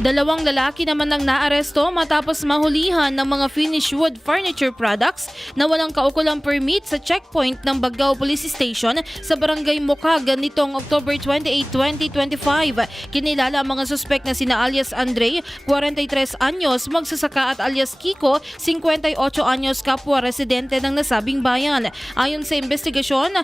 Dalawang lalaki naman ang naaresto matapos mahulihan ng mga finished wood furniture products na walang kaukulang permit sa checkpoint ng Bagao Police Station sa Barangay Mokag nitong October 28, 2025. Kinilala ang mga suspek na sina alias Andre, 43 anyos, magsasaka at alias Kiko, 58 anyos, kapwa residente ng nasabing bayan. Ayon sa investigasyon,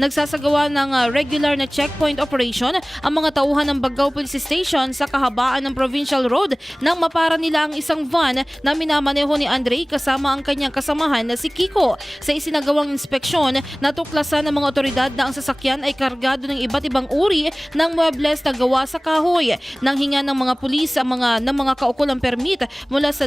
nagsasagawa ng uh, regular na checkpoint operation ang mga tauhan ng Bagao Police Station sa kahabaan ng Provincial Road nang mapara nila ang isang van na minamaneho ni Andre kasama ang kanyang kasamahan na si Kiko. Sa isinagawang inspeksyon, natuklasan ng mga otoridad na ang sasakyan ay kargado ng iba't ibang uri ng muebles na gawa sa kahoy. Nang hinga ng mga pulis ang mga ng mga kaukulang permit mula sa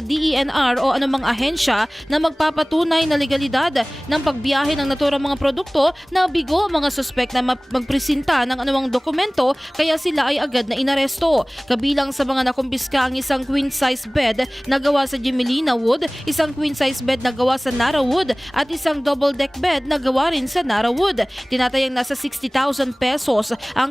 DENR o anumang ahensya na magpapatunay na legalidad ng pagbiyahe ng naturang mga produkto na bigo mga suspek na mag- magpresenta ng anumang dokumento kaya sila ay agad na inaresto. Kabilang sa mga nakumpiska ang isang queen size bed na gawa sa Gemelina wood, isang queen size bed na gawa sa Nara wood at isang double deck bed na gawa rin sa Nara wood. Tinatayang nasa 60,000 pesos ang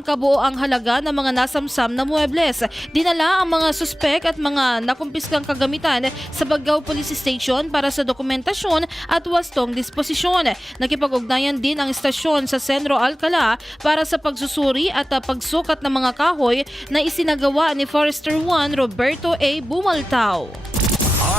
kabuoang halaga ng mga nasamsam na muebles. Dinala ang mga suspek at mga nakumpiskang kagamitan sa Bagao Police Station para sa dokumentasyon at wastong disposisyon. Nakipag-ugnayan din ang istasyon sa Centro Alcala para sa pagsusuri at pagsukat ng mga kahoy na isinagawa ni Forester 1 Roberto A. Bumaltao.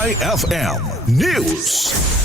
IFM News.